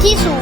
基础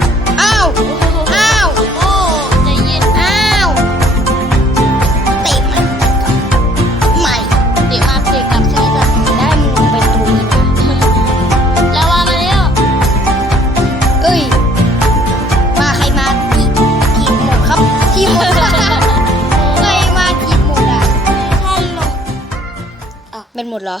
หมดเหรอ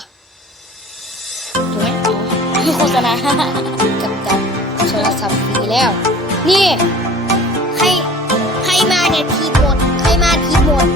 ถูกไหมโฆษณากับกันโทรศัพท์ฟรีแล้ว นี่ให้ให้มาเนี่ยทีหมดให้มาทีหมด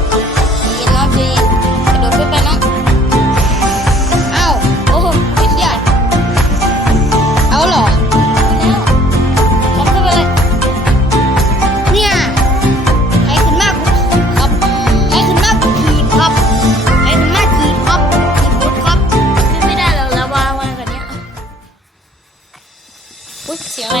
อุ๊ยเสียงอะไร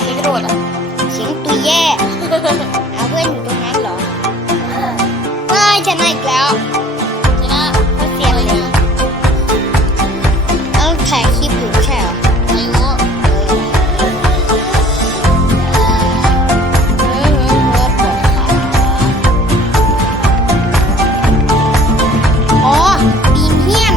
เสียงกระโดดอะเสียงตุยแย่เอาเพื่อนอยู่ตรงนั้นเหรอเออฉัไมาแล้ว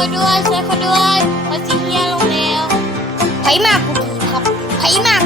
วยด้วยช่วยคนด้วยพอสิเฮียลงแล้วไผมากกูผีครับไผมาก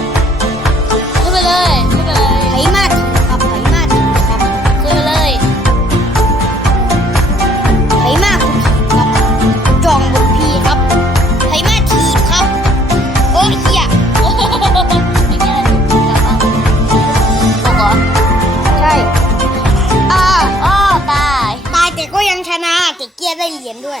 ชนะเจ๊เกียได้เหรียญด้วย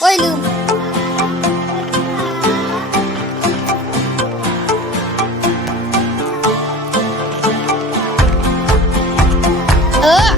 โอ้ยลืมเออ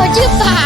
เราชื่อป่า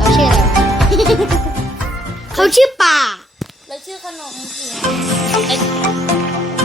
เราชื่ออะไรเขาชื่อป่า เราชื่อขนม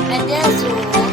ไอเดอร์จู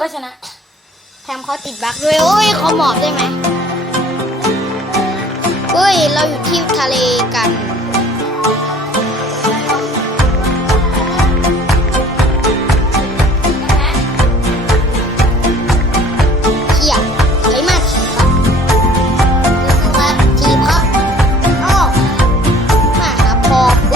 ก็ชนะ แถมเขาติดบั๊กด้วยโอ้ยเขาหมอบได้ไหมเฮ้ย เราอยู่ที่ทะเลกัน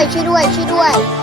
ช่วยด้วยช่วยด้วย